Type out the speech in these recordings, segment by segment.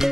Let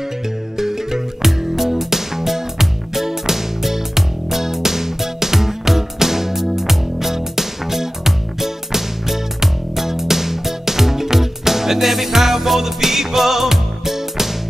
there be power for the people,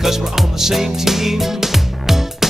cause we're on the same team.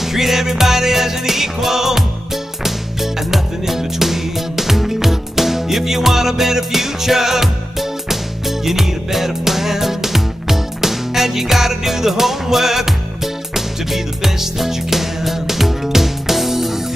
Treat everybody as an equal, and nothing in between. If you want a better future, you need a better plan. And you gotta do the homework to be the best that you can.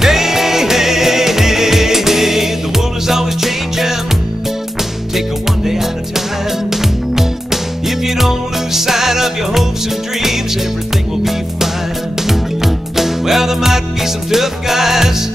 Hey, hey, hey, hey, the world is always changing. Take it one day at a time. If you don't lose sight of your hopes and dreams, everything will be fine. Well, there might be some tough guys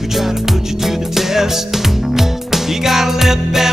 who try to put you to the test. You gotta let their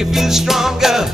you feel stronger,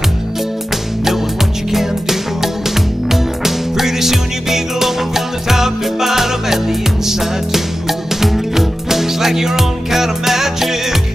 knowing what you can do. Pretty soon you'll be glowing from the top to bottom and the inside too. It's like your own kind of magic.